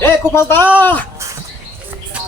એ ગોપાલતા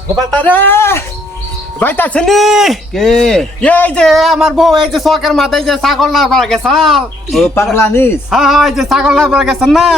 ગોપાલતા રે ভাইটা আছেনি কে? এই যে আমার বউ এই যে চকের মাথায় যে ছাগল না পারা গেছাল ও পাগলা নিস? হ্যাঁ হ্যাঁ, এই যে ছাগল না পারা গেছেন না।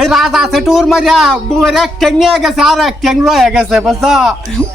এই রাত আছে টুর মারিয়া বউয়ের এক ঠ্যাং নিয়ে গেছে আর এক ঠ্যাং রয়ে গেছে বুঝছ?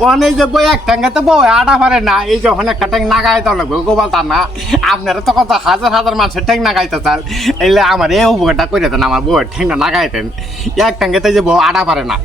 ওখানে যে বই এক ঠ্যাঙ্গে তো বউ আটা পারে না। এই যে ওখানে একটা ঠ্যাং নাগাই তো লাগবে গোপাল তার না। আপনারা তো কত হাজার হাজার মানুষের ঠ্যাং নাগাইতে চান। এলে আমার এই উপকারটা করে দেন আমার বউয়ের ঠ্যাংটা নাগাইতেন এক ঠ্যাঙ্গে তো যে বউ আটা পারে না।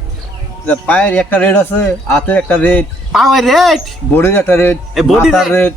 পায়ের একটা রেট আছে হাতের একটা রেট পাওয়ার রেট বডির একটা রেট মাথার রেট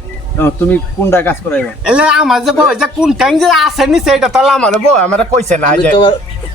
তুমি কোনটা কাজ করাইবা? এলে আমার যে বউ যে কোন ট্যাং যে আসেনি সেটা তো আমার বউ আমার কইছে না আমি তো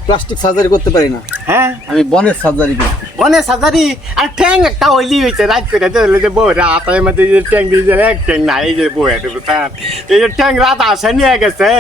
প্লাস্টিক সার্জারি করতে পারি না। হ্যাঁ? আমি বনের সার্জারি করি। অনেক সাজারি আর ঠ্যাং একটা হইলি হয়েছে রাত করে যে বউ রাত আমি মধ্যে যে ঠ্যাং দিয়ে এক ঠ্যাং নাই যে বউ এটা বুঝছেন? এই যে ঠ্যাং রাত আসে নিয়ে গেছে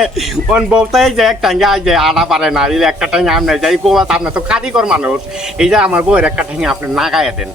কোন বউ তো এই যে এক ঠ্যাং আজ যে আনা পারে না এই একটা ঠ্যাং আপনি যাই গোবা আপনি তো কারিগর মানুষ। এই যে আমার বউয়ের একটা ঠ্যাং আপনি নাগায় দেন।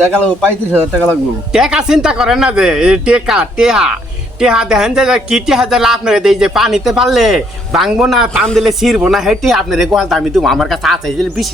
টাকা লাগবে পঁয়ত্রিশ হাজার টাকা লাগবে। টেকা চিন্তা করেন না যে এই টেকা টেহা। টেহা দেখেন যে কি হাত দিলে আপনার দেই যে পানিতে পারলে ভাঙবো না পান দিলে ছিড়বো না হেটি আপনার গোয়াল দামি তো আমার কাছে আছে যে বিশ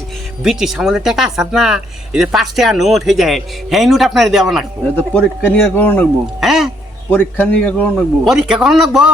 বিটি সামলে টেকা আছে না এই যে পাঁচ টাকা নোট হয়ে যায় হ্যাঁ নোট আপনার দেওয়া লাগবো। তো পরীক্ষা নিয়ে করো লাগবো। হ্যাঁ? পরীক্ষা নিয়ে করো লাগবো। পরীক্ষা করো লাগবো?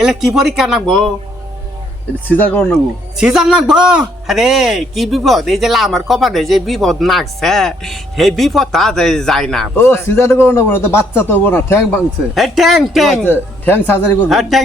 এলে কি পরীক্ষা নাকবো সিধা করো সিজন নাকবো আরে কি বিপদ? এই যে আমার কপালে যে বিপদ নাকছে সেই বিপদ যায় না। ও করো না তো বাচ্চা তো না ঠ্যাং ভাঙছে। হে ঠ্যাং সার্জারি করব। হ্যাঁ ট্যাং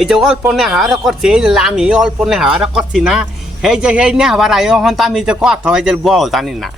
এই যে অল্প নেহার করছি আমি অল্প নেহার করছি না সেই যে সেই নেহাবার আয় হন আমি যে কথা হয় যে বল জানি না।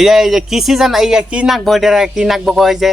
এই যে কি সিজন এই কি নাকবো এটা কি নাকবো কয় যে?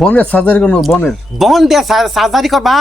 বনের সার্জারি করব বনের। বন দিয়ে সার্জারি করবা।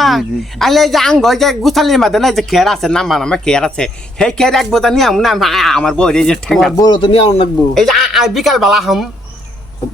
আলে যে আঙ্গ যে গুছালির মধ্যে না যে খের আছে নাম নামে খের আছে। সেই খের এক বোতা নিয়ে না আমার এই যে ঠেঙ্গা। বউ তো নিয়ে লাগবো। এই যে বিকাল বেলা হাম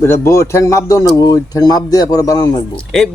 এটা বউ ঠ্যাং মাপ দেওয়া লাগবো ঠ্যাং মাপ দিয়ে পরে বানানো লাগবো। এই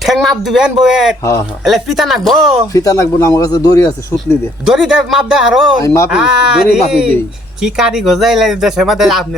ঠেং মাপ দিবেন বইয়ের হ্যাঁ হ্যাঁ। এলে পিতা নাকবো? ফিতা লাগবো না আমার কাছে দড়ি আছে সুতলি দিয়ে দড়ি দে মাপ দে আমি মাপি- দড়ি মাপি দেই। কি কারি গজাইলে দেশের মধ্যে আপনি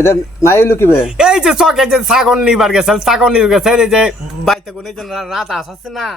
এটা নাই লুকিবে এই যে চকে যে ছাগল নিবার গেছে ছাগল নিয়ে গেছে এই যে বাইতে কোন যে রাত আসছে না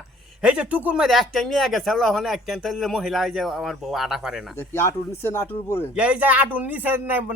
এই যে টুকুর মধ্যে এক টাইম নিয়ে গেছে লহনে এক টাইম তাহলে মহিলা এই যে আমার বউ আটা পারে না। কি আটুর নিচে আটুর উপরে? এই যে আটুর নিচে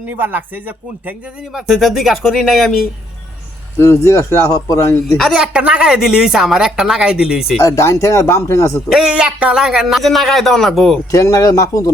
নিবার লাগছে এই যে কোন ঠেং যে নিবার সেটা জিজ্ঞাসা করি নাই আমি। আরে একটা নাগাই দিলি হইছে আমার একটা নাগাই দিলি হইছে। ডাইন আর বাম ঠেং আছে তো। এই একটা নাগাই নাজে নাগাই দাও নাকবো ঠেং নাগে মাপুন তো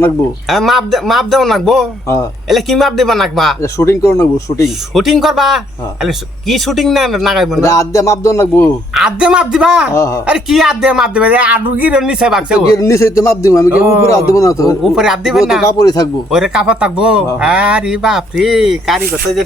হ্যাঁ, মাপ দে- মাপ দেও নাকবো হ্যাঁ। এলে কি মাপ দিবা নাকবা শুটিং করে লাগবো শুটিং। শুটিং করবা? হ্যাঁ। এলে কি শুটিং না নাগাইব না? দিয়ে মাপ দেওয়া লাগবো। আদে মাপ দিবা? হ্যাঁ, হ্যাঁ। আরে কি আদে মাপ দিবা? যে আডু গিরে নিচে বাগছে। গিয়ে নিচে তো মাপ দিব আমি ও, উপরে দেবো না তো। উপরে তো না? কাপড়ই থাকব। ওরে কাপড় থাকব? হ্যাঁ। আরে বাপ রে কারিগর তো যে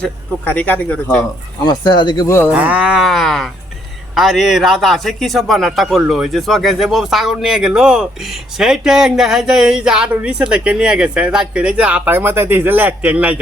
কারিগর হচ্ছে। হ্যাঁ আমার বোঝা হ্যাঁ আরে রাধা সে কি সব বানাটা করল? যে সকে যে বউ সাগর নিয়ে গেল সেই ট্যাং দেখা যায় এই যে আটু নিচে থেকে নিয়ে গেছে। রাত করে যে আটায় মাথায় দিয়েছে এক ট্যাং নাই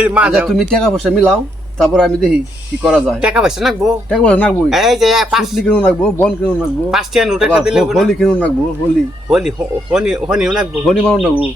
এই মাঝে আচ্ছা তুমি টাকা পয়সা মিলাও। তারপর আমি দেখি কি করা যায়। টাকা পয়সা নাকবো? টাকা পয়সা নাকবো এই যে পাঁচ কিনো লাগবো বন কিনুন লাগবো পাঁচটা নোট আবার দিলে হোলি কিনো নাকবো হোলি। হোলি হনি হোনি নাকবো। হোনি মারো লাগবো